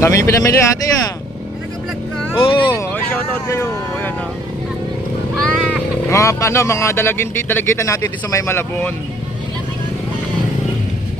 Dami yung pinamili ate ah. Nag-vlog ka? Oo, oh, shoutout kayo. Ayan ah. Mga ano, mga dalagin di dalagitan natin dito sa May Malabon.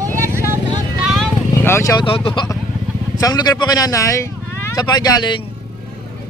Kuya, shout out daw. Oh, shoutout po. Saan lugar po kay nanay? Sa pa galing?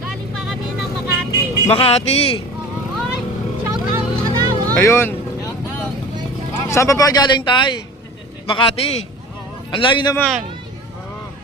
Galing pa kami ng Makati. Makati. Oo, shout out mo daw. oh. Ayun. Saan pa pa galing tay? Makati. Ang layo naman.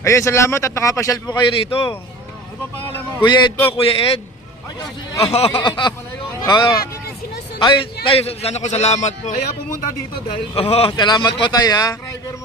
Ayun, salamat at nakapasyal po kayo rito. Ano ba pangalan mo? Kuya Ed po, Kuya Ed. Ay, kasi Oo. Lagi ka sinusunod Ay, tayo, sana ko salamat po. Kaya pumunta dito dahil Oh, salamat po tayo ha.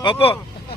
Opo.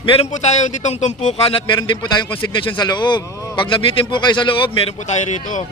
Meron po tayo ditong tumpukan at meron din po tayong consignation sa loob. Pag nabitin po kayo sa loob, meron po tayo rito.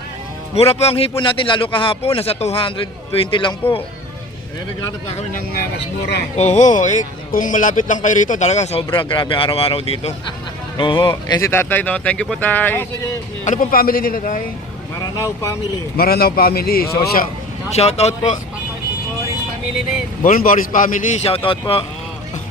Mura po ang hipon natin lalo kahapon, nasa 220 lang po. Eh, naghanap na kami ng uh, mas mura. Oho, eh, kung malapit lang kayo rito, talaga sobra, grabe araw-araw dito. Oho, eh si tatay, no? Thank you po tay. sige. Ano pong family nila tay? Maranao family. Maranao family. So, Oo. shout, shout out po. Boris family din. Bon Boris family, shout out po.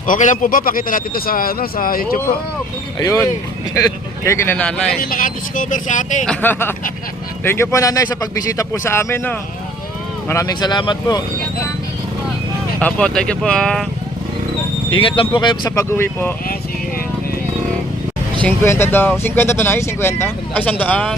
Okay lang po ba pakita natin to sa ano sa YouTube po? Ayun. Kaya Hindi kinananay. makadiscover sa atin. Thank you po nanay sa pagbisita po sa amin no. Maraming salamat po. Apo, thank you po ah. Ingat lang po kayo sa pag-uwi po. ah, sige. 50 daw. 50 to na 50? Ay, sandaan.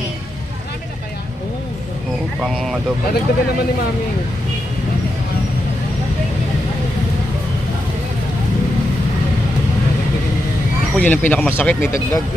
Oo, pang adobo. Dadagdagan naman ni Mami. Ako, yun ang pinakamasakit, may dagdag.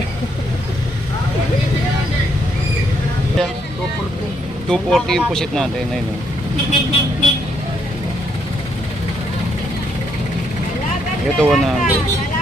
Yeah. 240 yung pusit natin. Ayun. oh. Ito 100.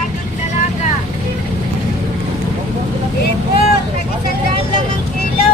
Ipon, nag-isandaan lang ang kilo.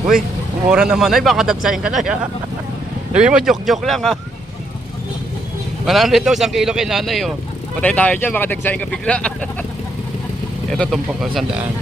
Uy, mura naman. Ay, baka dagsahin ka na. Ha? Sabi mo, joke-joke lang ha. Manalo ito, isang kilo kay nanay oh. Patay tayo dyan, baka dagsahin ka bigla. ito, tumpok ko, sandaan.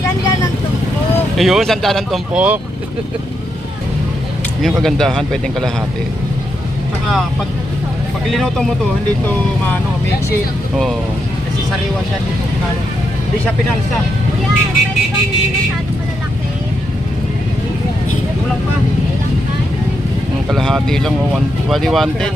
Ganda ng tumpok. Ayun, sandaan ng tumpok. yung kagandahan, pwedeng kalahati. Saka, pag, pag linuto mo to, hindi to maano, mixi. Oo. Kasi sariwa siya dito. Hindi siya pinalsa. Kuya, pwede bang hindi masyadong malalaki? Kulang pa. Yung kalahati lang, oh, one, bali 110.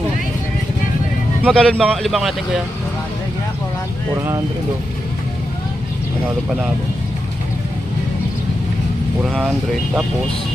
Magkano mga limang natin kuya? 400 oh. Panalo panalo. 400 tapos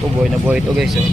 ito buhay na buhay ito guys oh.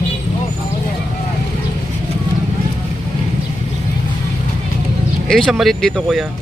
Eh yung isang malit dito kuya.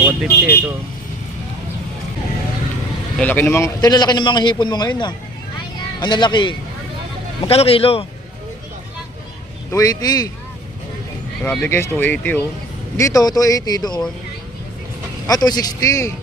150 ito. Lalaki ng mga, ito lalaki ng mga hipon mo ngayon ah. Ang lalaki. Magkano kilo? 280. Grabe guys, 280 oh. Dito, 280 doon. Ah, 260.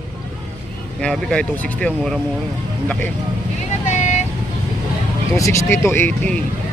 Grabe kahit 260, ang mura-mura. Ang laki. 260 to 80.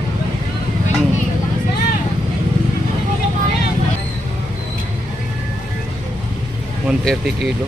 130 kilo.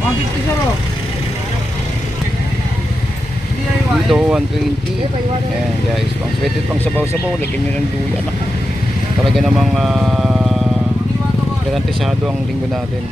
150 siya ro. DIY. Dito 120. Ayan guys, pang pwede pang sabaw-sabaw, lagyan nyo ng luya. Talaga namang uh, garantisado ang linggo natin.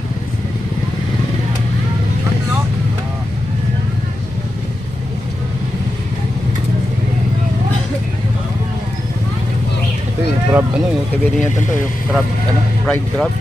Ito yung crab, ano yung sabihin niya ito, yung crab, ano, fried crab.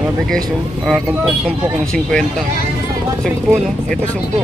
Grabe guys, oh. Ah, tumpok-tumpok ng 50. Sugpo, no? Ito sugpo.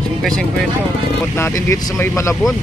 50-50. Put natin dito sa may Malabon.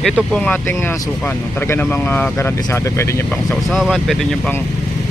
Ito po ang ating ah, suka, no? Talaga namang uh, garantisado. Pwede nyo pang sausawan, pwede nyo pang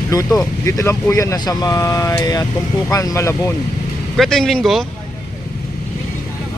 luto. Dito lang po yan, nasa may ah, tumpukan, Malabon. Kaya tuwing linggo,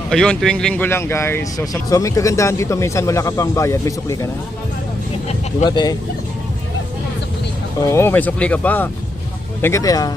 Ayun, tuwing linggo lang guys. So, sa- so may kagandahan dito, minsan wala ka pang bayad, may sukli ka na. Diba te? Oo, may sukli ka pa. Thank you, te ha.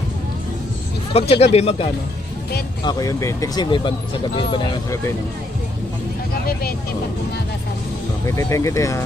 Pag sa gabi, magkano? 20. Ako yun, 20. Kasi may ban sa gabi, iba na lang sa gabi. No? Sa gabi 20 pag umaga sa Okay, thank you, te ha.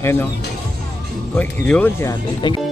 Ayun, no? Yun si ate. Thank you.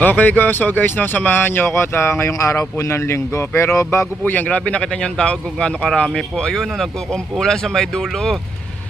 Okay go, so guys, no, samahan nyo ako at ah, ngayong araw po ng linggo. Pero bago po yan, grabe nakita niyo ang tao kung gaano karami po. Ayun, no, nagkukumpulan sa may dulo.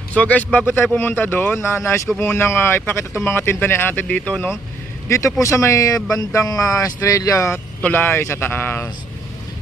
So guys, bago tayo pumunta doon, uh, nais ko munang ah, ipakita itong mga tinda ni ate dito, no. Dito po sa may bandang ah, Australia Tulay sa taas.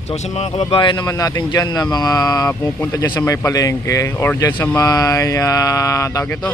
So sa mga kababayan naman natin dyan na mga pupunta dyan sa may palengke or dyan sa may ah, tawag ito,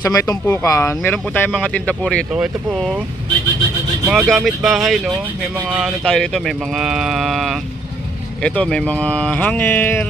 sa may tumpukan, meron po tayong mga tinda po rito. Ito po, mga gamit bahay no? May mga ano tayo rito may mga ito may mga hanger.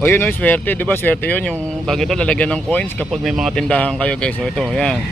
O yun no swerte di ba? Swerte yun yung tag ito lalagyan ng coins kapag may mga tindahan kayo guys. So ito yan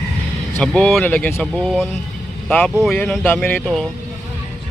sabon lalagyan sabon. Tabo yan ang dami rito.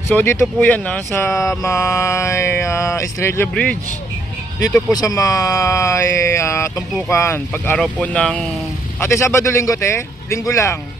So dito po yan ha, sa may ah, Estrella Bridge. Dito po sa may ah, tumpukan pag araw po ng ate Sabado Linggo te? Linggo lang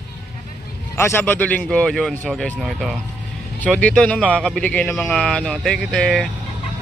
Ah, Sabado Linggo, yun. So guys, no, ito. So dito, no, makakabili kayo ng mga, ano, take it, eh.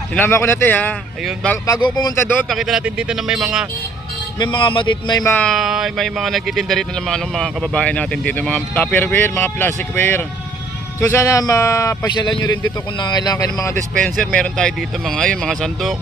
Sinama ko na te, ha. Ayun, bago, bago pumunta doon, pakita natin dito na may mga, may mga matit, may, ma, may mga nagtitinda rito ng mga, ano, mga kababayan natin dito. Mga tupperware, mga plasticware. So sana mapasyalan nyo rin dito kung nangailangan kayo ng mga dispenser. Meron tayo dito mga, ayun, mga sandok.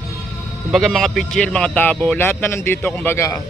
Kumbaga mga pitchil, mga tabo. Lahat na nandito, kumbaga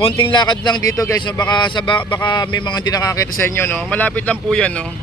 konting lakad lang dito guys so baka sa ba- baka may mga hindi nakakita sa inyo no? Malapit lang po yan no?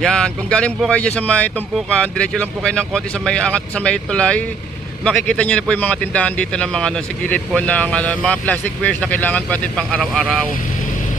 Yan kung galing po kayo sa may tumpukan diretso lang po kayo ng konti sa may angat sa may tulay makikita nyo na po yung mga tindahan dito ng mga ano, sa gilid po ng ano, mga plastic wares na kailangan pa pang araw-araw.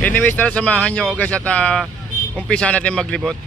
Anyways tara samahan nyo guys at uh, umpisa natin maglibot.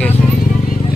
Okay, so,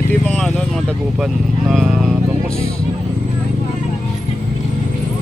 ito yung mga ano mga dagupan na bangus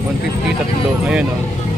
150 tatlo. Ayan o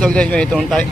Dito guys, may itong tay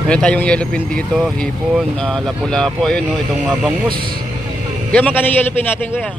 Meron tayong yellow pin dito, hipon, uh, lapu-lapu, ayun no, itong uh, bangus. Kaya magkano yung yellow pin natin kuya?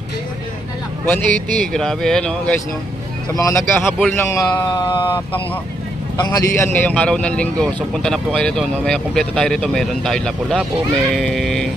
180, grabe eh, no, guys no. Sa mga naghahabol ng uh, pang tanghalian ngayong araw ng linggo. So punta na po kayo rito, no. May kompleto tayo rito, meron tayo lapu-lapu, may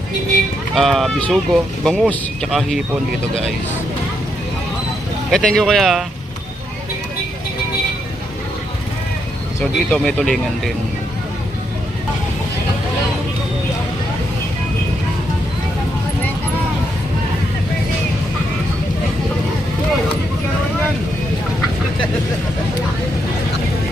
uh, bisugo, bangus, tsaka hipon dito, guys. Okay, thank you kuya. So dito may tulingan din.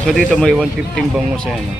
So dito may 115 bangus yan. no?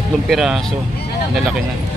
Tatlong piraso. Lalaki na.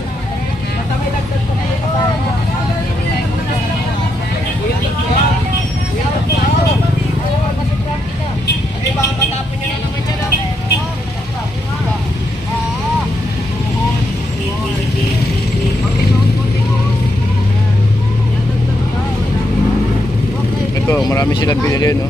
Ito, marami silang binili, no?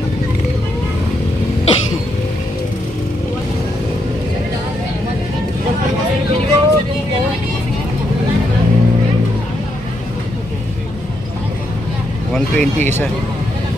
One twenty isa.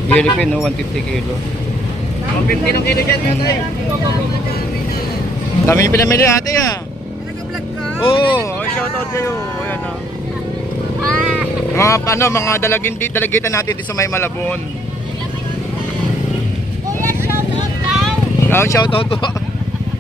Yellow pin, no? 150 kilo. 150 ng kilo dyan, tatay. Dami yung pinamili ate, ah. Oo, oh, shoutout kayo. Ayan, ah. Mga ano, mga dalagin di dalagitan natin dito sa may Malabon. Kuya, shout out Oh, shoutout po.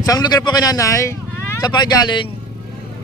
Saan lugar po kay nanay? Sa pa galing?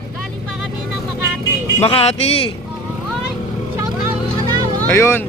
Galing pa kami ng Makati. Makati. Oy, shout out ka daw. oh. Ayun.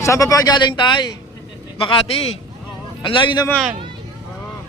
Saan pa pa galing tay? Makati. Ang layo naman.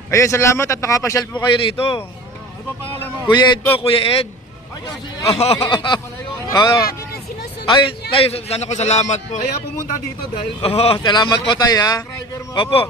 Ayun, salamat at nakapasyal po kayo rito. Ano pa pangalan mo? Kuya Ed po, Kuya Ed. Ay, kasi Oo. Sinusunod Ay, tayo, sana ko salamat po. Kaya pumunta dito dahil Oh, salamat po tayo ha. Opo.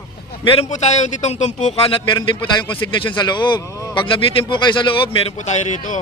Meron po tayo ditong tumpukan at meron din po tayong consignation sa loob. Pag nabitin po kayo sa loob, meron po tayo rito.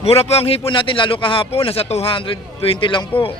Mura po ang hipon natin, lalo kahapon, nasa 220 lang po.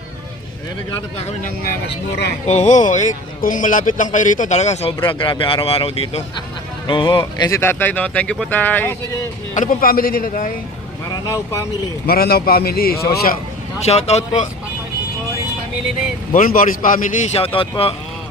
Eh, naghanap na kami ng uh, mas mura. Oho, eh, kung malapit lang kayo rito, talaga sobra, grabe araw-araw dito. Oho, eh si tatay, no? Thank you po, Oh, tay. sige. Ano pong family nila, tay? Maranao family. Maranao family. So, Oo. shout, shout out po. Boris family din. Bon Boris family, shout out po.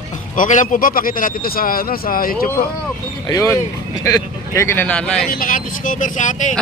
Okay lang po ba? Pakita natin to sa ano sa YouTube po. Oo, pwede, Ayun. Kayo Kami kinananay. makadiscover sa atin.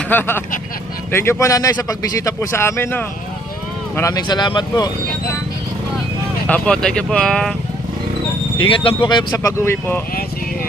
Thank you po nanay sa pagbisita po sa amin no. Maraming salamat po. Apo, thank you po ah. Ingat lang po kayo sa pag-uwi po. Ah, sige.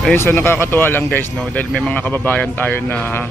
Ayun, so nakakatuwa lang guys, no? Dahil may mga kababayan tayo na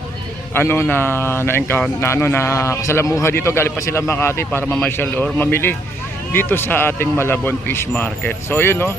ano na na encounter na ano na kasalamuha dito galing pa sila Makati para mamasyal or mamili dito sa ating Malabon Fish Market. So yun no.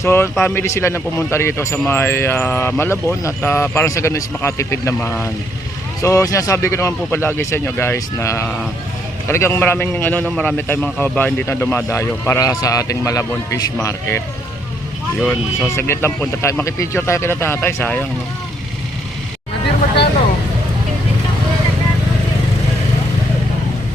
So family sila na pumunta rito sa may ah, Malabon at ah, parang sa ganun is makatipid naman. So sinasabi ko naman po palagi sa inyo guys na talagang maraming ano no marami tayong mga kababayan dito na dumadayo para sa ating Malabon Fish Market. Yun. So saglit lang punta tayo. Makipicture tayo kila tatay. Sayang no. Nadir magkano?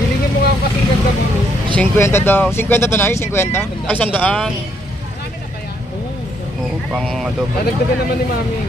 Hilingin mo nga ako kasi ganda mo. 50 daw. 50 to na 50? Ay, sandaan. Oo, pang adobo. Nadagdagan naman ni Mami.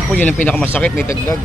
Ako, yun ang pinakamasakit. May dagdag.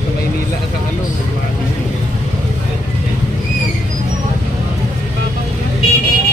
Sa Maynila at ang ano. Bakit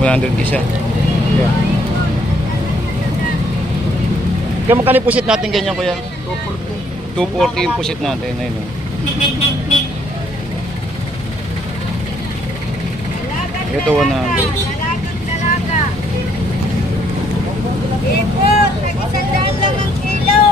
100 isa. Yeah. Kaya magkano pusit natin ganyan, kuya? 240 yung pusit natin. Ayun, oh. Ito 100. Dalagang dalaga. Ipon, nag-isandaan lang ang kilo.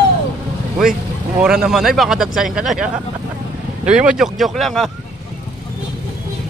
Uy, mura naman. Ay, baka dagsahin ka na. Ya. Sabi mo, joke-joke lang ha.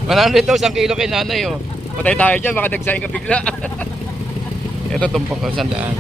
Manalo ito, isang kilo kay nanay oh. Patay tayo dyan, baka dagsahin ka bigla. Ito, tumpok ko, sandaan.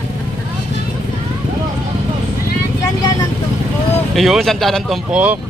Ganda ng tumpok. Ayun, sandaan ng tumpok.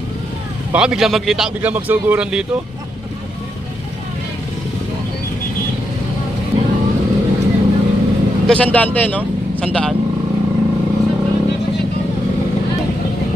baka bigla magkita, bigla magsuguran dito. Ito sandaan te, no? Sandaan.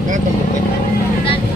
Sandaan?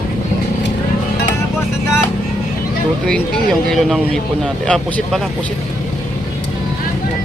220 yung kilo ng hipon natin. Ah, pusit pala, pusit.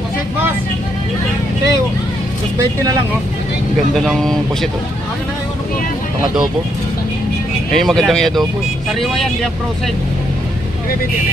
Pusit, boss! Teo, just 20 na lang, oh. Ganda ng pusit, oh. Ano na yung ano? Pang adobo. Eh, yung magandang i-adobo. eh. Sariwa yan, di ang frozen. Okay, 20 na.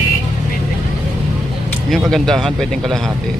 Yung kagandahan, pwedeng kalahati.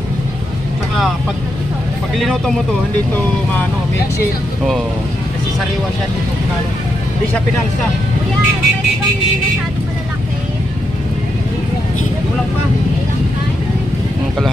Saka, pag, pag linuto mo to, hindi to maano, mixin. Oo. Kasi sariwa siya dito pinalo. Hindi siya pinalsa. Kuya, pwede bang hindi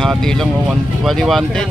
kalahati lang, oh. One, pwede 110.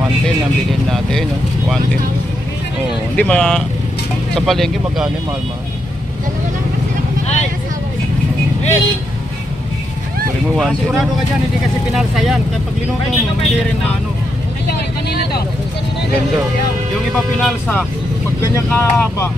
110 ang bilhin natin, oh. 110. Oo. Hindi ma... Sa palengke, magkano yung mahal-mahal? Dalawa lang kasi sila kumakain asawa ko. Puri mo Ah, 110. sigurado oh. ka dyan, hindi kasi pinalsa yan. Kaya pag linuto mo, hindi rin maano. Ganda. oh. Yung iba pinalsa, pag ganyan kahaba,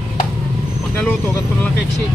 pag naluto, ganito na lang keksi.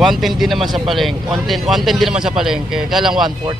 110 din naman sa palengke. 110, 110 din naman sa palengke. Kaya lang 1/4.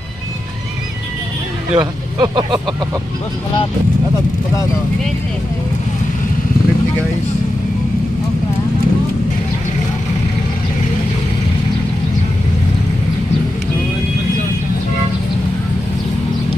Di ba? Boss, malapit. Ito, pagkano? 50 guys.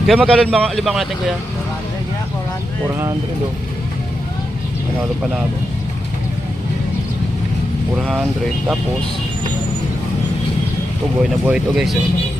Kaya magkano mga limang natin kuya? 400 oh. Panalo panalo. 400 tapos ito buhay na buhay ito guys oh.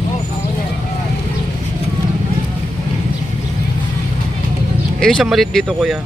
Eh yung isang malit dito kuya.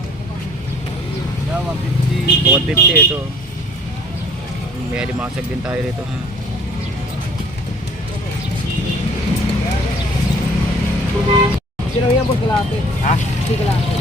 150 ito. May alimasag din tayo rito ha. Sino yan, boss? Kalapit. Ha? Hindi kalapit.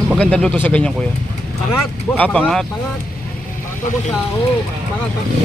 Yung magandang luto sa ganyan kuya. Pangat, boss. Ah, pangat. Pangat. Pangat, boss. Ah, oo. Pangat, pati.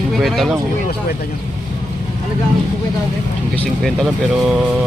50 lang. oh. 50 nyo. Talagang 50 lang din. Hanggang 50 lang pero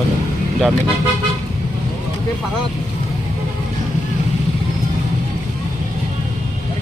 ano, dami na. Okay, pangat.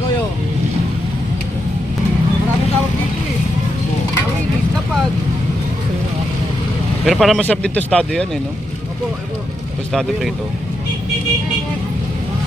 Yun. Maraming tawag dito eh. Ang English kapag. Pero para masarap din tostado yan eh no? Opo, opo. Tostado prito.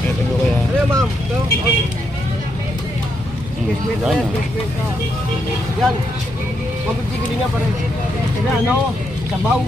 Ito ko kaya. Ano ma'am? Ito. Cash wala yan. Yan. Mabigigilin niya pa rin. Kaya ano, sabaw.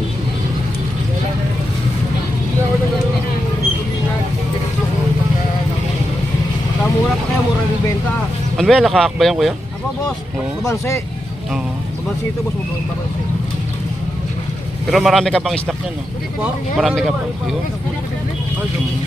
Mura pa kaya, mura rin benta. Ano ba yan? Lakaak ba yan kuya? Apo, boss. Oo. Babansi. Oo. Babansi ito, boss. Babansi. Pero marami ka pang stock niyan, no? Opo. Marami ka pa. Yun. Mm.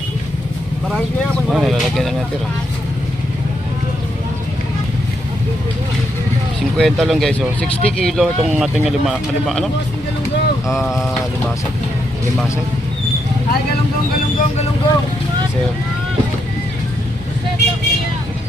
Marami kaya, boss. Ano, Marami. nilalagyan na natin. ah. 50 lang guys, oh. 60 kilo itong ating lima, lima ano? Ah, limasag. Limasag. Ay, galunggong, galunggong, galunggong. Sir.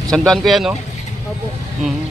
Sandaan ko yan, no? Opo. Mhm.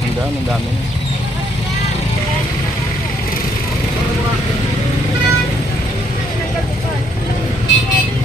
Sandaan, ang dami. na. Ay,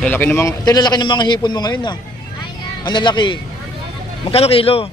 Lalaki ng mga, ito lalaki ng mga hipon mo ngayon ah. Ang lalaki. Magkano kilo?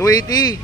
280.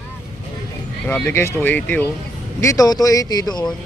Grabe guys, 280 oh. Dito, 280 doon.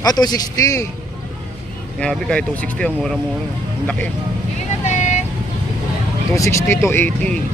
Ah, 260. Grabe kahit 260, ang mura-mura. Ang laki. 260 to 80.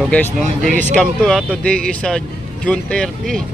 So guys, no, hindi scam to ha. Today is uh, June 30.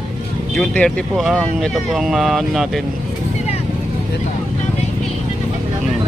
June 30 po ang ito po ang uh, natin. Mm.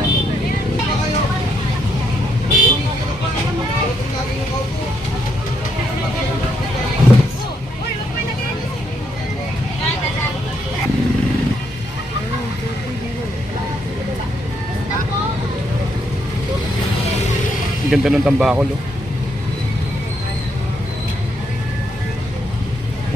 Ang ganda ng tambakol oh.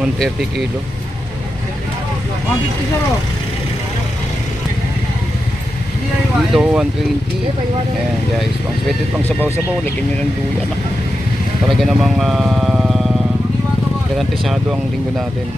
130 kilo. 150 sir. Dito 120. Ayan guys, pang pwede pang sabaw-sabaw, lagyan nyo ng luya. Talaga namang uh, garantisado ang linggo natin.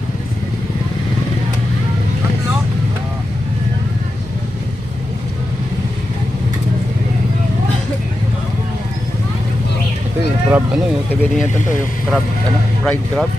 Ito yung crab, ano yung tabi din yan ito, yung crab, ano, fried crab.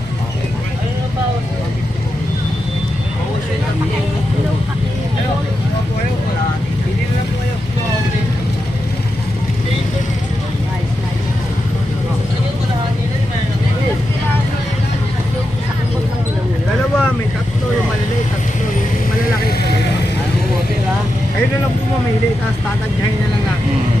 Dalawa, may tatlo, yung maliliit, tatlo, yung malalaki. Ano mo, hotel ha? Kayo na lang po mamili, tapos tatagyahin na lang ha. Hmm.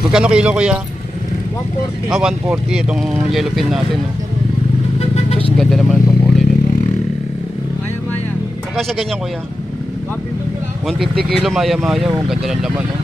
Magkano kilo kuya? 140. Ah, 140 itong yellow pin natin. No? Tapos ang ganda naman itong kulay nito. Maya, maya. Magkano sa ganyan kuya? 150. 150 kilo maya-maya. Oh, ang ganda ng laman. Oh.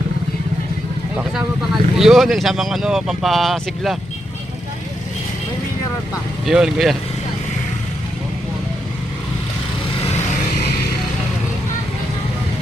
May kasama pang alcohol. Yun, yung isamang ano, pampasigla. May mineral pa. Yun, kuya.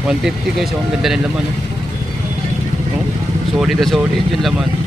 One fifty guys, oh, ang ganda ng laman. Oh. Oh, solid na solid yung laman.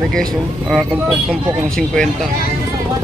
Grabe guys, oh. Ah, uh, tumpok-tumpok ng 50.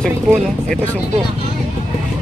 Sugpo, no? Ito sugpo.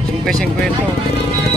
Sugpo 50.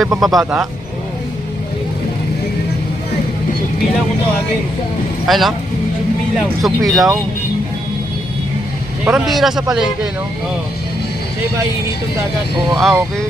Eh, may pambabata? Bilang ko to agin. Ay na? Bilang. Sugpilaw. Parang bira sa palengke, no? Oo. Sa iba, ihitong dagat. Oo, ah, okay.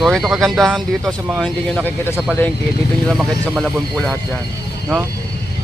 So, ito kagandahan dito sa mga hindi nyo nakikita sa palengke. Dito nyo lang makita sa Malabon po lahat yan. No?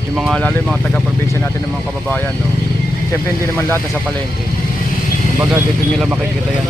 Yung mga, lalo yung mga taga-probinsya natin ng mga kababayan, no? Siyempre, hindi naman lahat nasa palengke. Kumbaga, dito nyo lang makikita yan.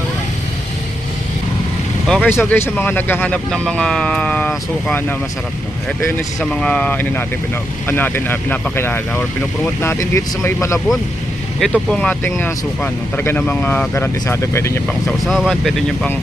Okay, so guys, sa mga naghahanap ng mga suka na masarap, no? Ito yun isa sa mga ano natin, pina, ano natin, ah, pinapakilala or pinopromote natin dito sa may Malabon. Ito po ang ating ah, suka, no? Talaga namang uh, garantisado, pwede nyo pang sausawan, pwede nyo pang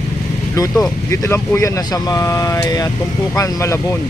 luto. Dito lang po yan, nasa may ah, tumpukan, Malabon.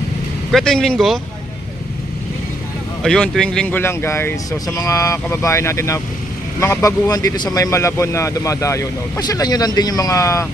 Kaya linggo? Ayun, tuwing linggo lang guys. So sa mga kababayan natin na mga baguhan dito sa may Malabon na dumadayo, no? Pasyalan nyo lang din yung mga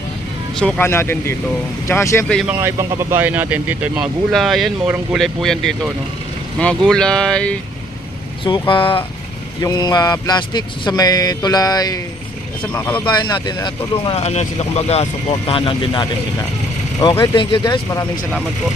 suka natin dito. Tsaka syempre yung mga ibang kababayan natin dito, yung mga gulay, yan, murang gulay po yan dito, no? Mga gulay, suka, yung ah, plastic sa may tulay, sa mga kababayan natin, uh, tulungan ano sila kumbaga, suportahan lang din natin sila. Okay, thank you guys. Maraming salamat po.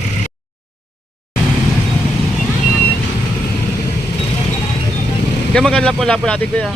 Kaya maganda po natin kuya.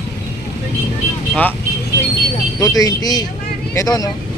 Ha? 220. Ito no?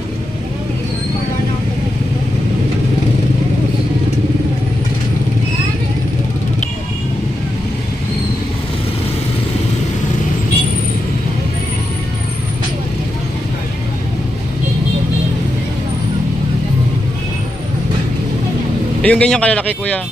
Eh, yung ganyan kalalaki kuya.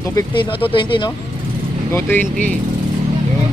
250 no? 220 no? 220. Yun.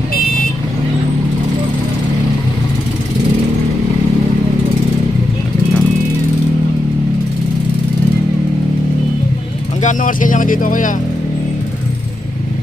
Hanggang anong oras ka niyan dito kuya?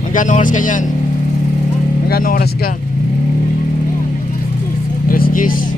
Hanggang anong oras ka niyan? Hanggang anong oras ka? Alas 10.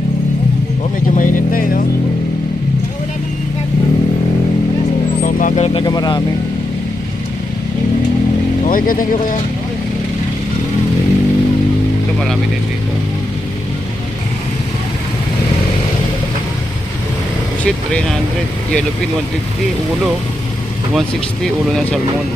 Oh, medyo mainit na eh, no? So, umaga lang talaga marami. Okay, kaya thank you kuya. Ito marami din dito. Shit, 300. Yellow pin, 150. Ulo, 160. Ulo ng salmon.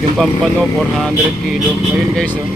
Yung pampano, 400 kilo. Ayun guys, oh.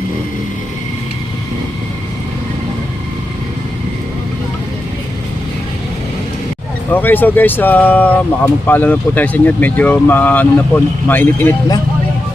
Okay, so guys, uh, makamagpala na po tayo sa inyo at medyo ma, ano na po, mainit-init na.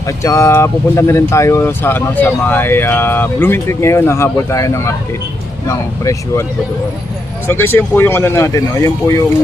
At saka pupunta na rin tayo sa ano sa may uh, Blooming Creek ngayon, nahabol tayo ng update ng presyuan po doon. So guys, yun po yung ano natin, no? yun po yung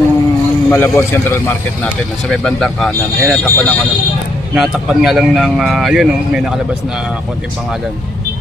Malabon Central Market natin sa may bandang kanan. Ayan, natakpan ng ano, natakpan nga lang ng, uh, yun, no? may nakalabas na konting pangalan.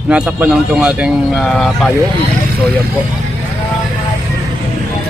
Natakpan ng itong ating uh, payong. So yan po.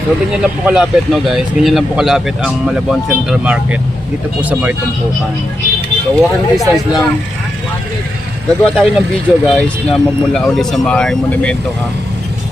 So ganyan lang po kalapit no guys, ganyan lang po kalapit ang Malabon Central Market dito po sa May. So walking distance lang. Gagawa tayo ng video guys na magmula uli sa may monumento ha.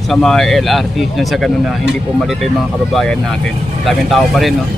Sa may LRT nang sa ganun na hindi po malito yung mga kababayan natin. Daming tao pa rin no.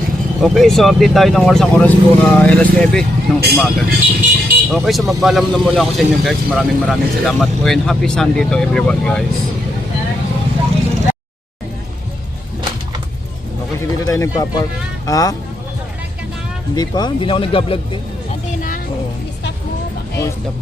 Okay, so update tayo ng oras ang oras po uh, alas 9 ng umaga. Okay, so magpaalam na muna ako sa inyo guys. Maraming maraming salamat po and happy Sunday to everyone guys. Okay, so dito tayo nagpa-park. Ha? Hindi pa? Hindi na ako nag-vlog eh. Hindi na. Oo. Stop mo. Bakit? Oh, stop.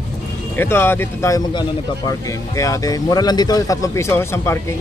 Ito ah, dito tayo mag ano, nagpa-parking. Kaya ate, mura lang dito, 3 piso isang parking.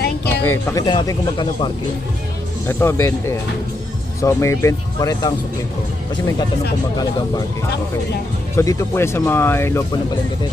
Thank you. Okay, pakita natin kung magkano parking. Ito, 20 eh. So may 20, pareta ang sukli ko. Kasi may tatanong kung magkano daw ang parking. Okay. So dito po yan sa mga lopo ng palengke.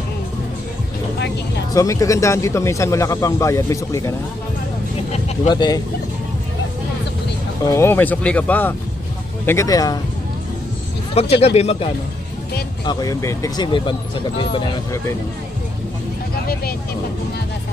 Parking lang. So may kagandahan dito, minsan wala ka pang bayad, may sukli ka na. Di ba te? Oo, may sukli ka pa. Thank you te ha. Pag sa gabi, magkano? 20. Ako yung 20 kasi may ban sa gabi, iba na lang sa gabi. No? Sa gabi 20. Pag umaga sa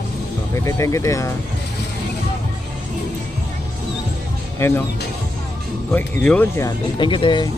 Okay, thank you te ha. Ayun no. Uy, yun si ate. Thank you te.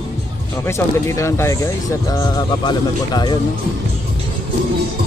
Okay, so dito lang tayo guys at uh, papaalam na po tayo. No?